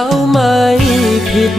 เราไม่ผิด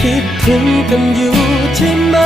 คิดถึงกันอยู่ใช่ไหม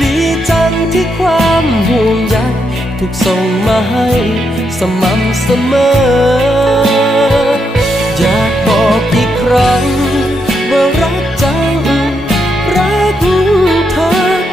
ดีจังที่ความห่วงใยถูกส่งมาให้สม่ำเสมอ อยากบอกอีกครั้ง ว่ารักจัง รักเธอ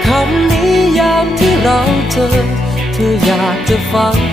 คำนี้ยามที่เราเจอ เธออยากจะฟัง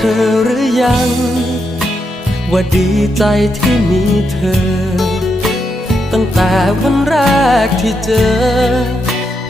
ธอหรือยัง ว่าดีใจที่มีเธอ ตั้งแต่วันแรกที่เจอ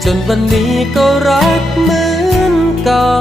จนวันนี้ก็รักเหมือนเก่า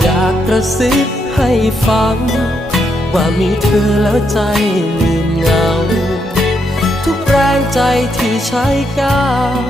อยากกระซิบให้ฟัง ว่ามีเธอแล้วใจลืมเงา ทุกแรงใจที่ใช้ก้าว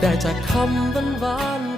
ได้จากคำหวาน